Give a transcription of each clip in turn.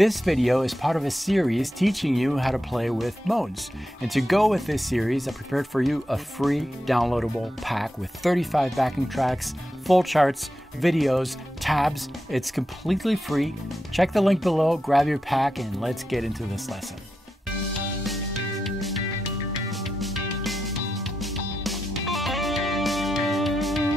This video is part of a series teaching you how to play with modes. And to go with this series, I prepared for you a free downloadable pack with 35 backing tracks, full charts, videos, tabs. It's completely free. Check the link below, grab your pack, and let's get into this lesson.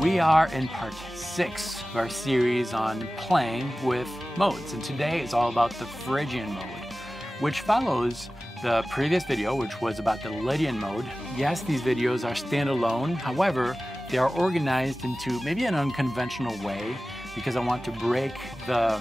We are in part six of our series on playing with modes, and today is all about the Phrygian mode, which follows the previous video, which was about the Lydian mode. Yes, these videos are standalone, however, they are organized into maybe an unconventional way because I want to break the,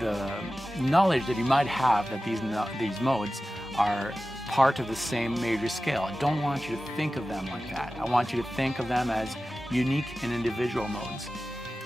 the knowledge that you might have that these, these modes are part of the same major scale. I don't want you to think of them like that. I want you to think of them as unique and individual modes.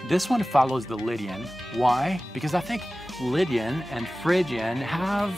This one follows the Lydian. Why? Because I think Lydian and Phrygian have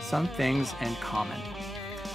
some things in common.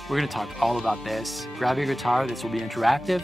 We're going to talk all about this. Grab your guitar, this will be interactive.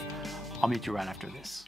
I'll meet you right after this.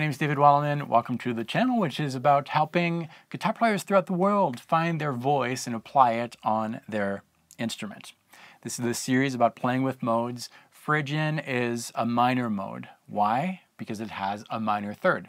My name is David Wallimann. Welcome to the channel, which is about helping guitar players throughout the world find their voice and apply it on their instrument. This is the series about playing with modes. Phrygian is a minor mode. Why? Because it has a minor third.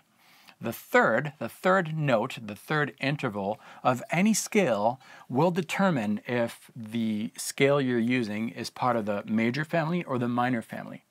The third, the third note, the third interval of any scale will determine if the scale you're using is part of the major family or the minor family.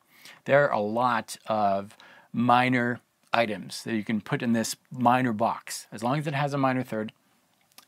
There are a lot of minor items that you can put in this minor box. As long as it has a minor third,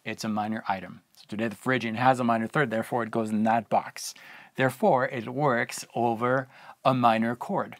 it's a minor item. So today the Phrygian has a minor third, therefore it goes in that box. Therefore, it works over a minor chord.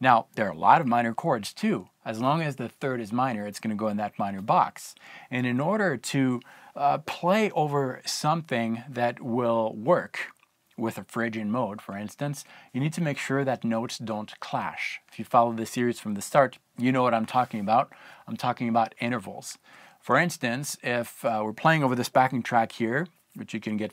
Now, there are a lot of minor chords too. As long as the third is minor, it's going to go in that minor box. And in order to uh, play over something that will work, with a Phrygian mode, for instance, you need to make sure that notes don't clash. If you follow the series from the start, you know what I'm talking about. I'm talking about intervals. For instance, if uh, we're playing over this backing track here, which you can get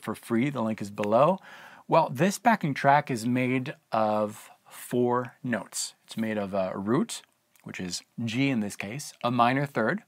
for free, the link is below. Well, this backing track is made of four notes. It's made of a root, which is G in this case, a minor third,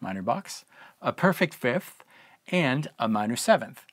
minor box, a perfect fifth, and a minor seventh.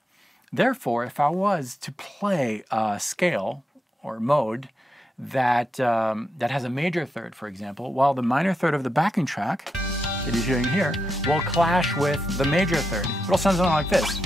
Therefore, if I was to play a scale or mode that, um, that has a major third, for example, while the minor third of the backing track that you're hearing here will clash with the major third. It'll sound something like this.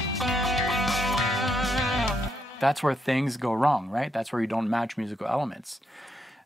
That's where things go wrong, right? That's where you don't match musical elements.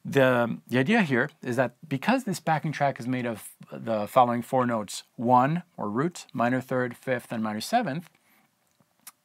The, the idea here is that because this backing track is made of the following four notes, one or root, minor third, fifth, and minor seventh,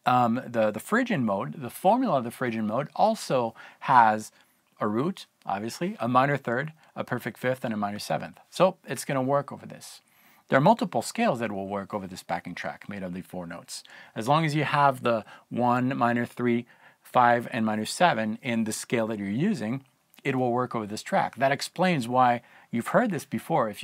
um, the, the Phrygian mode, the formula of the Phrygian mode also has a root, obviously, a minor third, a perfect fifth, and a minor seventh. So it's going to work over this. There are multiple scales that will work over this backing track made of the four notes. As long as you have the one, minor three, five, and minor seven in the scale that you're using, it will work over this track. That explains why you've heard this before if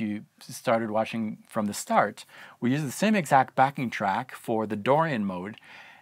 you started watching from the start. We use the same exact backing track for the Dorian mode,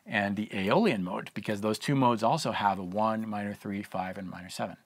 and the Aeolian mode because those two modes also have a 1, minor 3, 5, and minor 7.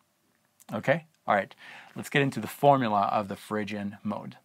Okay? All right, let's get into the formula of the Phrygian mode.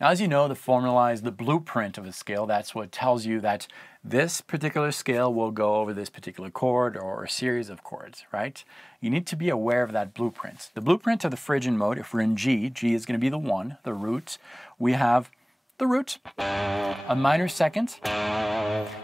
Now, as you know, the formula is the blueprint of a scale. That's what tells you that this particular scale will go over this particular chord or series of chords, right? You need to be aware of that blueprint. The blueprint of the Phrygian mode, if we're in G, G is going to be the 1, the root. We have the root, a minor second,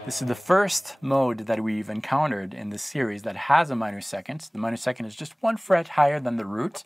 this is the first mode that we've encountered in this series that has a minor second. The minor second is just one fret higher than the root.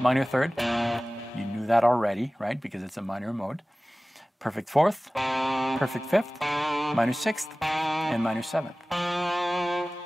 Minor third, you knew that already, right? Because it's a minor mode. Perfect fourth, perfect fifth, minor sixth, and minor seventh.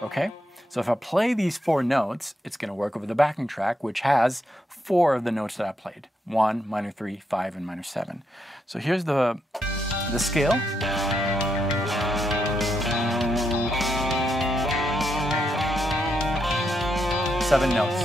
Okay? So if I play these four notes, it's going to work over the backing track, which has four of the notes that I played. One, minor three, five, and minor seven. So here's the, the scale. seven notes.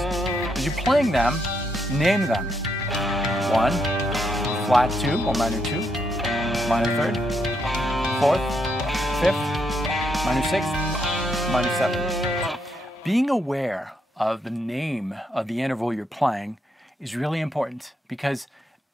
As you're playing them, name them. One, flat two or minor two, minor third, fourth, fifth, minor sixth, minor seventh. Being aware of the name of the interval you're playing is really important because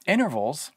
intervals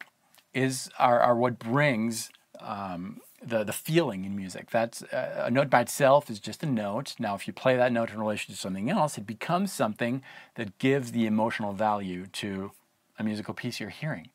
is are, are what brings um, the the feeling in music. That's uh, a note by itself is just a note. Now, if you play that note in relation to something else, it becomes something that gives the emotional value to a musical piece you're hearing.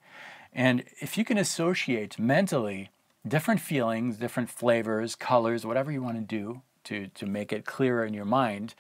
And if you can associate mentally different feelings, different flavors, colors, whatever you want to do to, to make it clearer in your mind,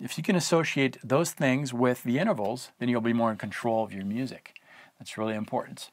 if you can associate those things with the intervals, then you'll be more in control of your music. That's really important.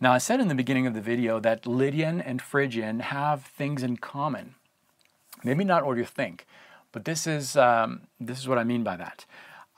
Now, I said in the beginning of the video that Lydian and Phrygian have things in common. Maybe not what you think, but this is, um, this is what I mean by that.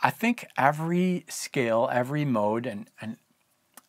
I think every scale, every mode, and, and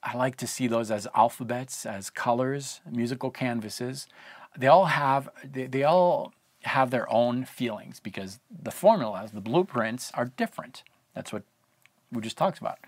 I like to see those as alphabets, as colors, musical canvases. They all have, they, they all have their own feelings because the formulas, the blueprints are different. That's what we just talked about.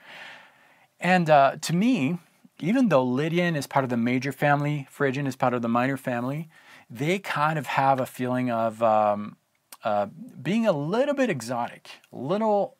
And uh, to me, even though Lydian is part of the major family, Phrygian is part of the minor family, they kind of have a feeling of um, uh, being a little bit exotic, a little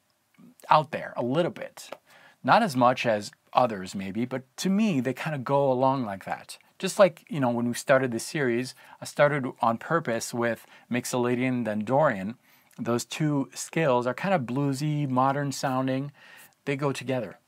out there, a little bit. Not as much as others, maybe, but to me, they kind of go along like that. Just like, you know, when we started this series, I started on purpose with Mixolydian, then Dorian. Those two scales are kind of bluesy, modern sounding. They go together.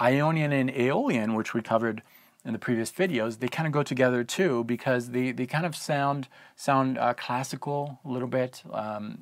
Ionian and Aeolian, which we covered in the previous videos, they kind of go together too because they, they kind of sound sound uh, classical a little bit, um,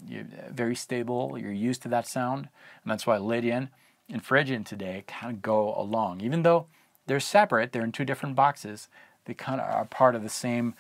very stable. You're used to that sound, and that's why Lydian and Phrygian today kind of go along. Even though they're separate, they're in two different boxes. They kind of are part of the same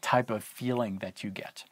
type of feeling that you get.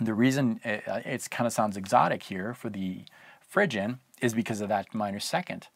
The reason it, uh, it kind of sounds exotic here for the Phrygian is because of that minor second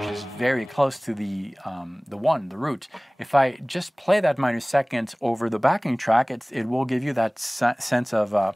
which is very close to the, um, the one, the root. If I just play that minor second over the backing track, it's, it will give you that se sense of uh,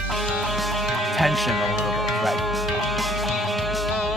tension a little bit, right?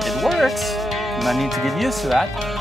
It works. You might need to get used to that.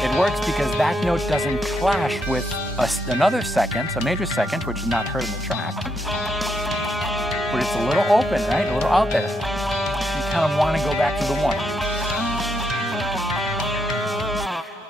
It works because that note doesn't clash with a, another second, a major second, which is not heard in the track. But it's a little open, right? A little out there. You kind of want to go back to the one.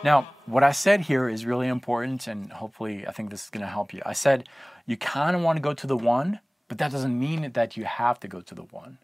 Now, what I said here is really important, and hopefully, I think this is going to help you. I said you kind of want to go to the one, but that doesn't mean that you have to go to the one.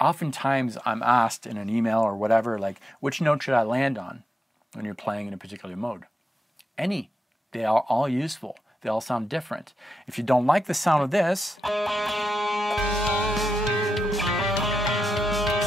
Oftentimes, I'm asked in an email or whatever, like, which note should I land on when you're playing in a particular mode? Any. They are all useful. They all sound different. If you don't like the sound of this,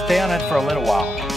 stay on it for a little while.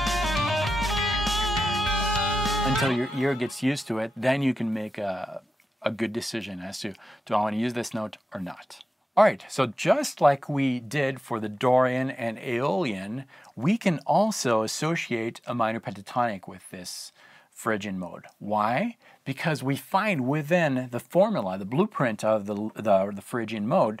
until your ear gets used to it, then you can make a, a good decision as to do I want to use this note or not. All right, so just like we did for the Dorian and Aeolian, we can also associate a minor pentatonic with this Phrygian mode. Why? Because we find within the formula, the blueprint of the, the, the Phrygian mode,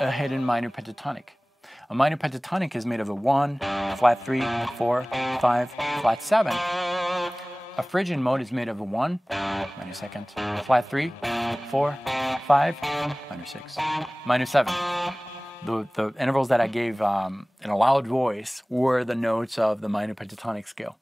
a hidden minor pentatonic. A minor pentatonic is made of a 1, flat 3, 4, 5, flat 7. A Phrygian mode is made of a 1, minor second, flat 3, 4, 5, minor 6, minor 7. The, the intervals that I gave um, in a loud voice were the notes of the minor pentatonic scale.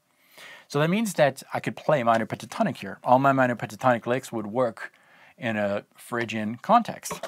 So that means that I could play minor pentatonic here. All my minor pentatonic licks would work in a Phrygian context.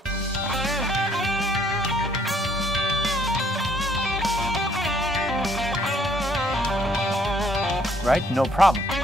right? No problem.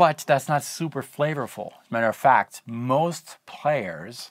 But that's not super flavorful. As a matter of fact, most players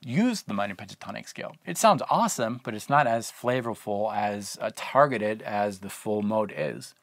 use the minor pentatonic scale. It sounds awesome, but it's not as flavorful, as uh, targeted as the full mode is.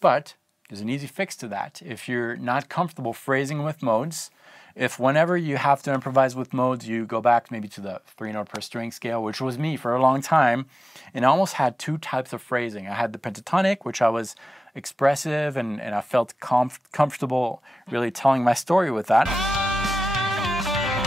But there's an easy fix to that. If you're not comfortable phrasing with modes, if whenever you have to improvise with modes, you go back maybe to the three note per string scale, which was me for a long time, and I almost had two types of phrasing. I had the pentatonic, which I was expressive and, and I felt comf- comfortable really telling my story with that.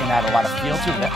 And had a lot of feel to it.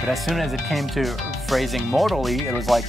But as soon as it came to phrasing modally, it was like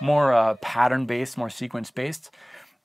more uh, pattern based, more sequence based,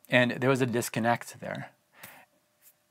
and there was a disconnect there.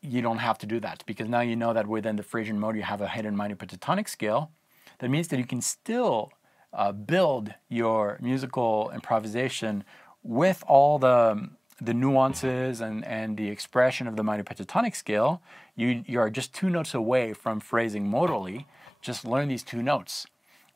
You don't have to do that because now you know that within the Phrygian mode you have a hidden minor pentatonic scale. That means that you can still uh, build your musical improvisation with all the the nuances and, and the expression of the minor pentatonic scale, you, you are just two notes away from phrasing modally. Just learn these two notes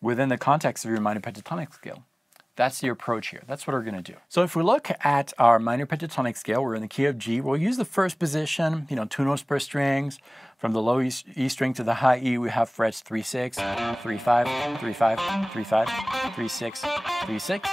within the context of your minor pentatonic scale. That's the approach here. That's what we're going to do. So if we look at our minor pentatonic scale, we're in the key of G. We'll use the first position, you know, two notes per strings. From the low E, string to the high E, we have frets 3, 6, 3, 5, 3, 5, 3, 5, 3, 6, 3, 6.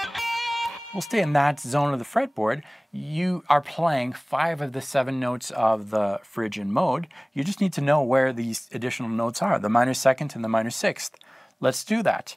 We'll stay in that zone of the fretboard. You are playing five of the seven notes of the Phrygian mode. You just need to know where these additional notes are, the minor second and the minor sixth. Let's do that.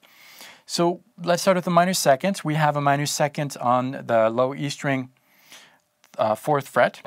So let's start with the minor second. We have a minor second on the low E string, uh, fourth fret,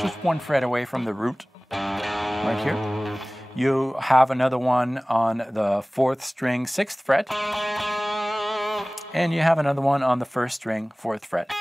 just one fret away from the root, right here. You have another one on the fourth string, sixth fret, and you have another one on the first string, fourth fret.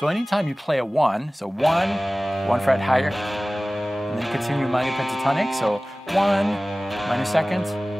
So anytime you play a one, so one, one fret higher, and then continue minor pentatonic, so one, minor second,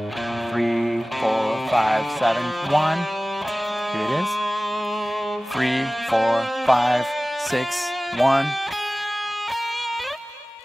five, seven, one. Here it is. Three, four, five, six, one.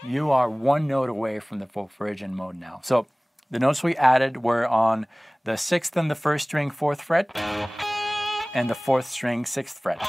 You are one note away from the full Phrygian mode now. So the notes we added were on the sixth and the first string, fourth fret, and the fourth string, sixth fret.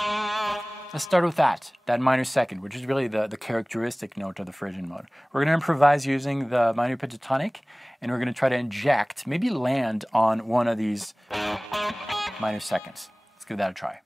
Let's start with that, that minor second, which is really the, the characteristic note of the Phrygian mode. We're going to improvise using the minor pentatonic, and we're going to try to inject, maybe land on one of these minor seconds. Let's give that a try.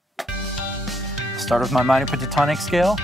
Start with my minor pentatonic scale.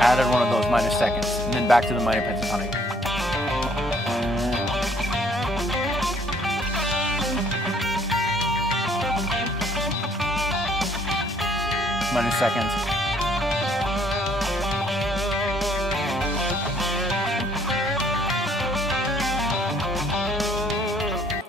Added one of those minor seconds, and then back to the minor pentatonic. Minor second.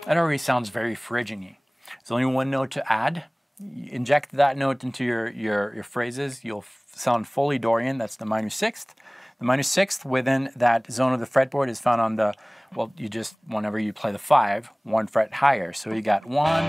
That already sounds very Phrygian There's only one note to add. You inject that note into your, your, your phrases, you'll sound fully Dorian, that's the minor sixth. The minor sixth within that zone of the fretboard is found on the, well, you just, whenever you play the five, one fret higher. So you got one,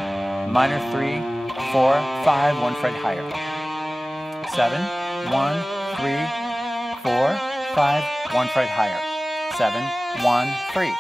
minor three, four, five, one fret higher seven, one, three, four, five, one fret higher. Seven, one, three.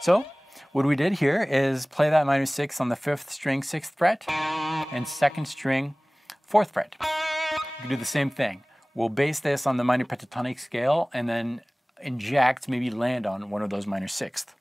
So what we did here is play that minor six on the fifth string, sixth fret, and second string, fourth fret. We can do the same thing. We'll base this on the minor pentatonic scale and then inject, maybe land on one of those minor sixth.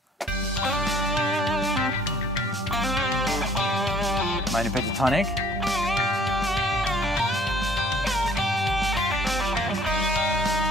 Minor pentatonic,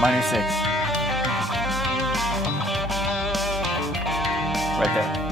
minor six. Right there.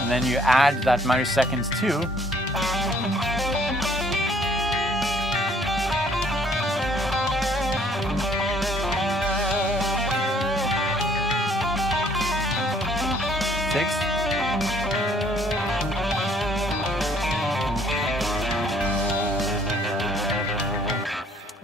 And then you add that minor seconds too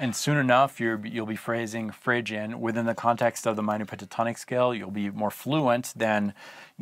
And soon enough, you will be phrasing Phrygian within the context of the minor pentatonic scale. You'll be more fluent than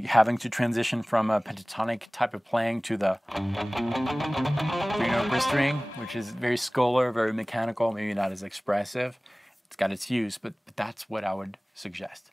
having to transition from a pentatonic type of playing to the three note per string, which is very scolar, very mechanical, maybe not as expressive. It's got its use, but, but that's what I would suggest.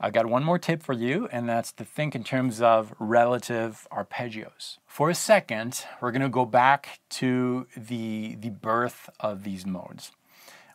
I've got one more tip for you, and that's to think in terms of relative arpeggios. For a second, we're going to go back to the, the birth of these modes.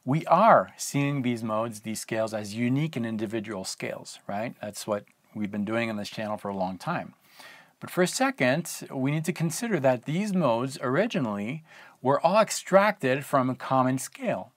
We are seeing these modes, these scales, as unique and individual scales, right? That's what we've been doing on this channel for a long time. But for a second, we need to consider that these modes originally were all extracted from a common scale,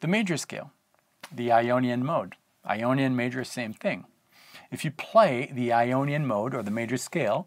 the major scale, the Ionian mode. Ionian major, same thing. if you play the Ionian mode or the major scale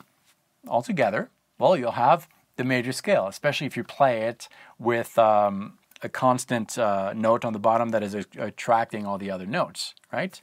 all together, well, you'll have the major scale, especially if you play it with um, a constant uh, note on the bottom that is attracting all the other notes, right?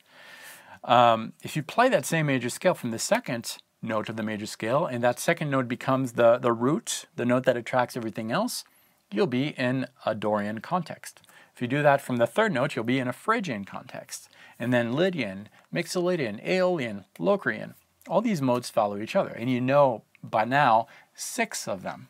Um, if you play that same major scale from the second note of the major scale, and that second note becomes the, the root, the note that attracts everything else, you'll be in a Dorian context. If you do that from the third note, you'll be in a Phrygian context. And then Lydian, Mixolydian, Aeolian, Locrian. All these modes follow each other. And you know by now six of them.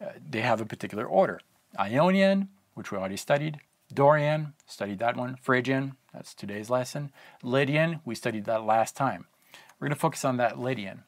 Uh, they have a particular order. Ionian, which we already studied. Dorian, studied that one. Phrygian, that's today's lesson. Lydian, we studied that last time. We're going to focus on that Lydian.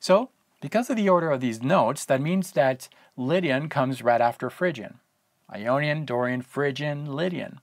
So, because of the order of these notes, that means that Lydian comes right after Phrygian. Ionian, Dorian, Phrygian, Lydian.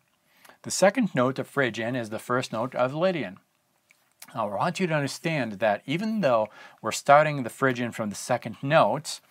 The second note of Phrygian is the first note of Lydian. Now, I want you to understand that even though we're starting the Phrygian from the second note,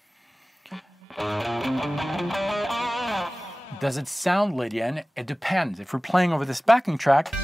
does it sound Lydian? It depends. If we're playing over this backing track,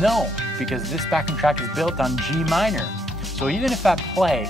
no, because this backing track is built on G minor. So even if I play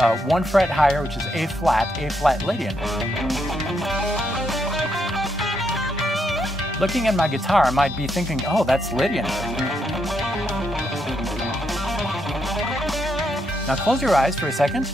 uh, one fret higher, which is A flat, A flat Lydian, looking at my guitar, I might be thinking, oh, that's Lydian. Now close your eyes for a second.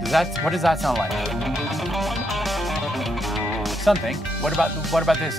Does that, what does that sound like? Something. What about, what about this?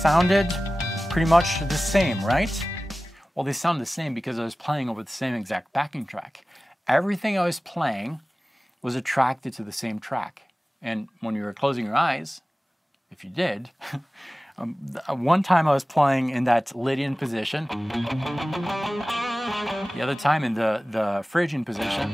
Sounded pretty much the same, right? Well, they sound the same because I was playing over the same exact backing track. Everything I was playing was attracted to the same track. And when you were closing your eyes, if you did, Um, uh, one time I was playing in that Lydian position. The other time in the, the Phrygian position.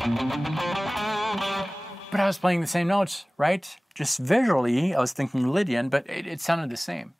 But I was playing the same notes, right? Just visually, I was thinking Lydian, but it, it sounded the same.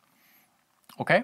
Okay?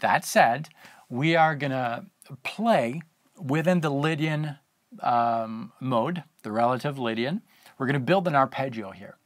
That said, we are to play within the Lydian um, mode, the relative Lydian. We're going to build an arpeggio here.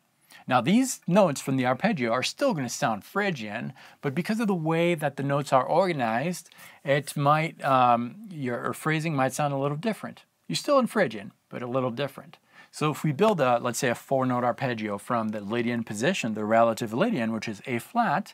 Now these notes from the arpeggio are still going to sound Phrygian, but because of the way that the notes are organized, it might, um, your phrasing might sound a little different. You're still in Phrygian, but a little different. So if we build a, let's say a four note arpeggio from the Lydian position, the relative Lydian, which is A flat,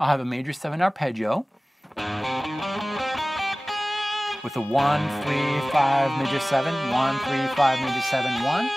I'll have a major seven arpeggio with a one, three, five, major seven, one, three, five, major seven, one.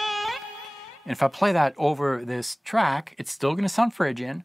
And if I play that over this track, it's still going to sound Phrygian,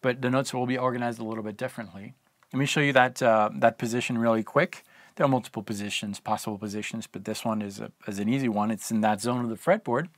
but the notes will be organized a little bit differently. Let me show you that, uh, that position really quick. There are multiple positions, possible positions, but this one is, a, is an easy one. It's in that zone of the fretboard.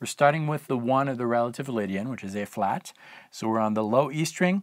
We're starting with the one of the relative Lydian, which is A flat. So we're on the low E string,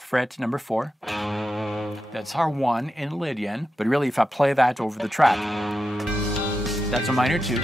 fret number four. That's our one in Lydian, but really if I play that over the track, that's a minor two,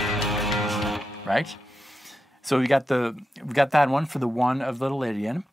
right? So we got the we got that one for the one of the Lydian.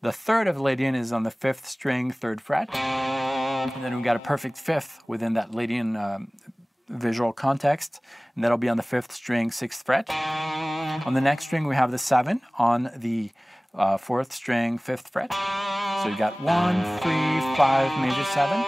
The third of Lydian is on the fifth string, third fret. And then we got a perfect fifth within that Lydian um, visual context, and that'll be on the fifth string, sixth fret. On the next string, we have the seven on the uh, fourth string, fifth fret. So you got one, three, five, major seven.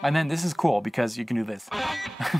And then this is cool because you can do this.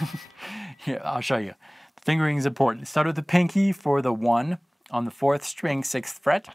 Here, I'll show you. The Fingering is important. Start with the pinky for the one on the fourth string, sixth fret.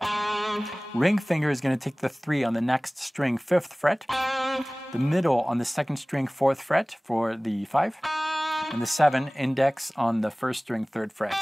Ring finger is going to take the three on the next string, fifth fret. The middle on the second string, fourth fret for the five. And the seven index on the first string, third fret.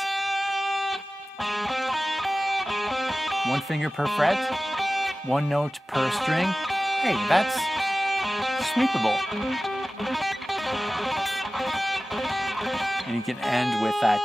One finger per fret, one note per string. Hey, that's sweepable. and you can end with that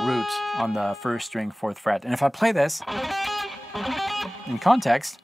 root on the first string, fourth fret. And if I play this in context,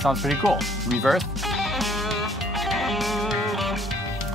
sounds pretty cool. Reverse.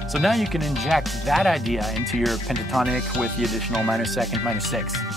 So now you can inject that idea into your pentatonic with the additional minor second, minor sixth.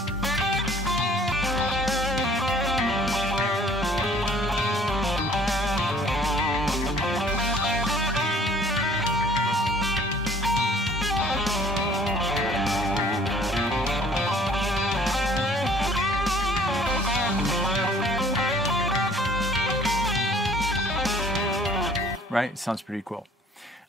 Sounds pretty cool.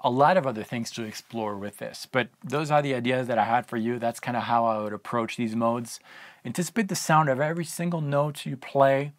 A lot of other things to explore with this, but those are the ideas that I had for you. That's kind of how I would approach these modes. Anticipate the sound of every single note you play.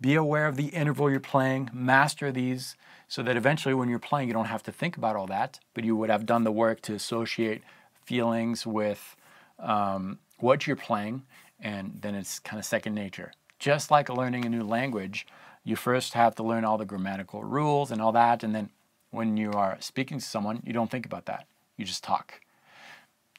Be aware of the interval you're playing. Master these so that eventually, when you're playing, you don't have to think about all that, but you would have done the work to associate feelings with um, what you're playing, and then it's kind of second nature. Just like learning a new language, you first have to learn all the grammatical rules and all that, and then when you are speaking to someone, you don't think about that. You just talk.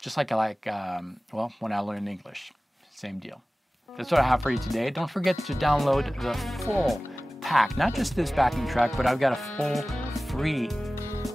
Just like I like, um, well, when I learned English, same deal. That's what I have for you today. Don't forget to download the full pack, not just this backing track, but I've got a full free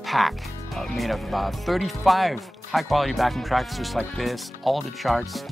pack uh, made of about 35 high quality backing tracks just like this, all the charts,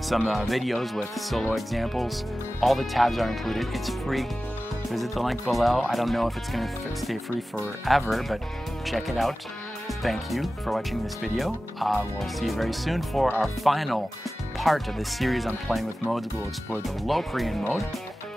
some uh, videos with solo examples. All the tabs are included. It's free. Visit the link below. I don't know if it's going to stay free forever, but check it out. Thank you for watching this video. Uh, we'll see you very soon for our final part of this series on playing with modes. We'll explore the Locrian mode.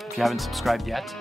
If you haven't subscribed yet,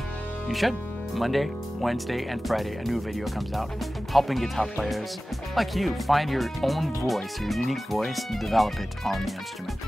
you should. Monday, Wednesday, and Friday, a new video comes out helping guitar players like you find your own voice, your unique voice, and develop it on the instrument.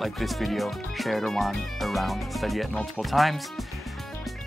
Like this video, share it around, around, study it multiple times.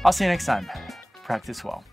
I'll see you next time. Practice well.